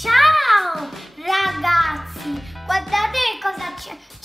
Ciao ragazzi, guardate cosa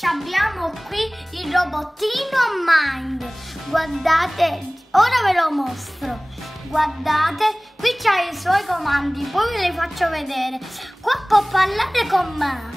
abbiamo qui, il robottino Mind. Guardate, ora ve lo mostro. Guardate, qui c'ha i suoi comandi, poi ve li faccio vedere. Qua può parlare con me.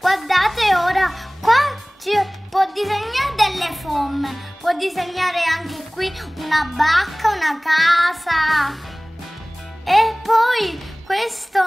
Guardate ora, qua ci può disegnare delle forme, può disegnare anche qui una bacca, una casa. E poi questo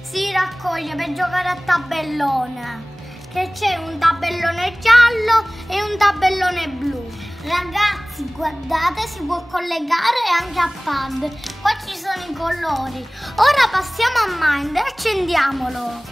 si raccoglie per giocare a tabellone che c'è un tabellone giallo e un tabellone blu. Ragazzi guardate si può collegare anche a pad. Qua ci sono i colori. Ora passiamo a mind e accendiamolo.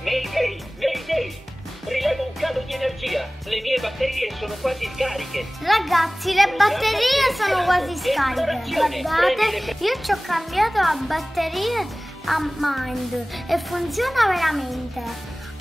Mayday, Mayday rilevo un calo di energia. Le mie batterie sono quasi scariche. Ragazzi le batterie sono quasi scariche. Guardate io ci ho cambiato la batteria a mind e funziona veramente.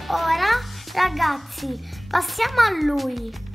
Ora ragazzi passiamo a lui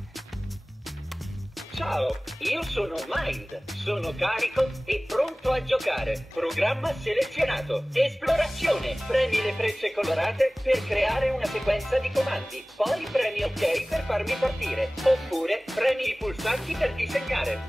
Ciao, io sono Mind, sono carico e pronto a giocare. Programma selezionato. Esplorazione. Premi le frecce colorate per creare una sequenza di comandi. Poi premi OK per farmi partire. Oppure premi i pulsanti per disegnare.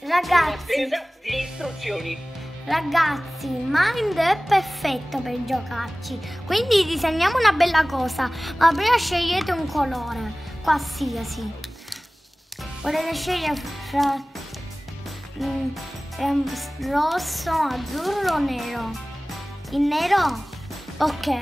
Ragazzi. In attesa di istruzioni. Ragazzi, Mind è perfetto per giocarci, quindi disegniamo una bella cosa, ma prima scegliete un colore, qualsiasi. Potete scegliere fra mm, rosso, azzurro o nero. Il nero? Ok.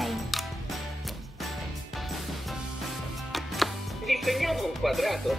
Disegniamo un quadrato.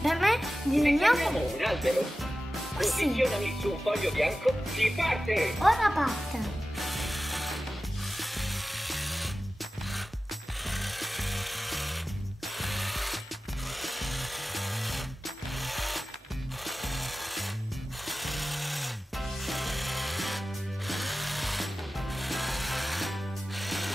Per me disegniamo, disegniamo un albero. Posizionami sì. su un foglio bianco, si parte! Ora parte!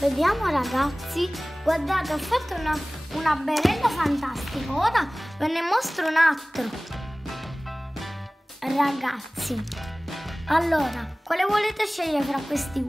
Vediamo ragazzi, guardate ho fatto una, una berella fantastica, ora ve ne mostro un altro. Ragazzi, allora, quale volete scegliere fra questi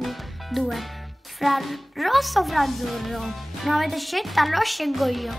due? Fra rosso o fra azzurro? Non avete scelto? Allora scelgo io.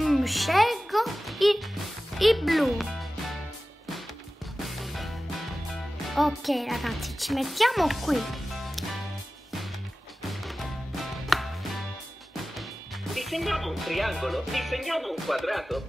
Mm, scelgo il, il blu. Ok ragazzi, ci mettiamo qui. Disegniamo un triangolo, disegniamo un quadrato.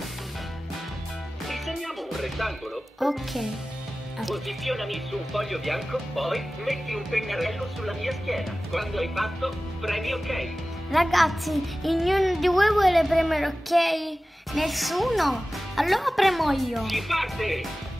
Disegniamo un rettangolo. Ok. Posizionami su un foglio bianco, poi metti un pennarello sulla mia schiena. Quando hai fatto, premi ok. Ragazzi, ognuno di voi vuole premere ok? Nessuno? Allora premo io. Si parte!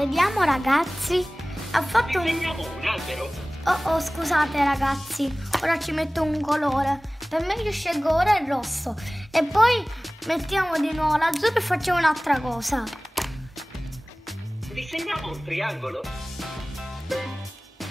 Vediamo ragazzi. Ha fatto Disegniamo un albero. Oh oh scusate ragazzi. Ora ci metto un colore. Per me io scelgo ora il rosso. E poi mettiamo di nuovo l'azzurro e facciamo un'altra cosa. Disegniamo un triangolo.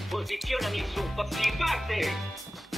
Posizionami su. Si parte!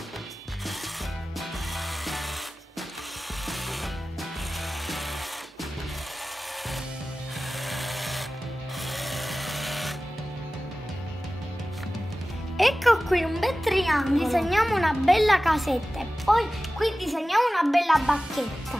Ecco qui un bel triangolo. Disegniamo una bella casetta e poi qui disegniamo una bella bacchetta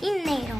in nero.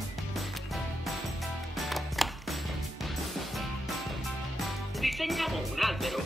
Disegniamo un albero.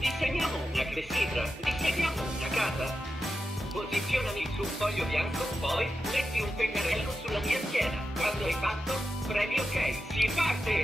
Disegniamo una clessidra. Disegniamo una casa. Posizionami su un foglio bianco, poi metti un pennarello sulla mia schiena. Quando hai fatto, premi ok. Si parte!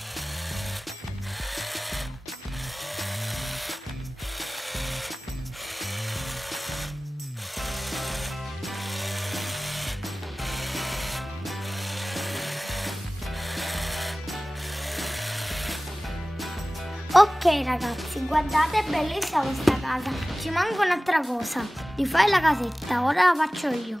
Ok ragazzi, guardate, è bellissima questa casa. Ci manca un'altra cosa. Di fare la casetta, ora la faccio io.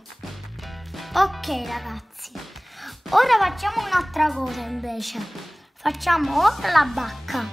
Ok ragazzi, Ora facciamo un'altra cosa invece. Facciamo ora la bacca.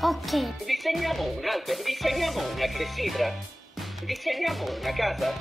Ok. Disegniamo un albero, disegniamo una clessidra, disegniamo una casa,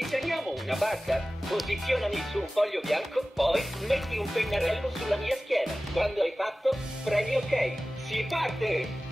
disegniamo una barca. Posizionami su un foglio bianco, poi metti un pennarello sulla mia schiena. Quando hai fatto, premi ok. Si parte!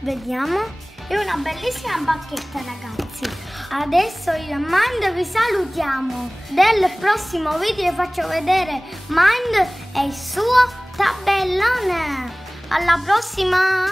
Vediamo. È una bellissima bacchetta ragazzi. Adesso io e Mind vi salutiamo. Del prossimo video vi faccio vedere Mind e il suo tabellone. Alla prossima.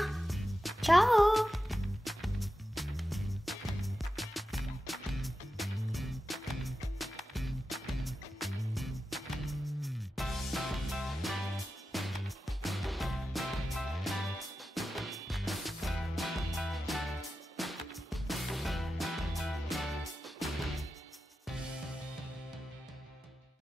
Ciao.